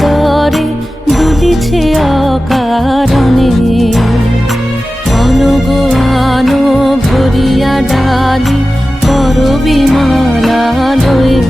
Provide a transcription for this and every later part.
তরে দুলিছে অকারণে। অনুগো আনো ভরিয়া ডালি করবি মালা লয়ে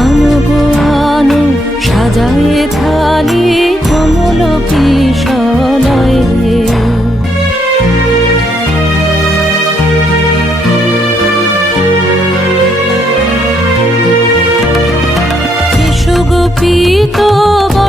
অনুগো আনো সাজায়ে থালি কমল কিশলয়ে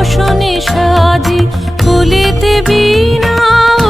বসনে সাজি, ফুলিতে বিনা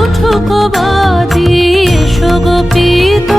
উঠুক বাজি। সুগোপিত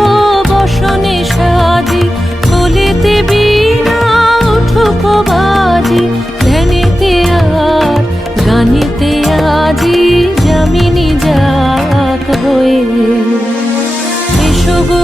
বসনে সাজি, ফুলিতে বিনা উঠুক বাজি। ধ্যানেতে আর গানিতে আজি জামিনী যাক হয়ে। এসো গো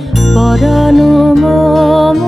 পরানো মম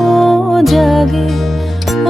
জাগে।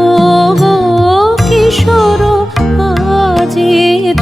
ও কিশোর আজি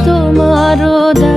তোমার দ্বারে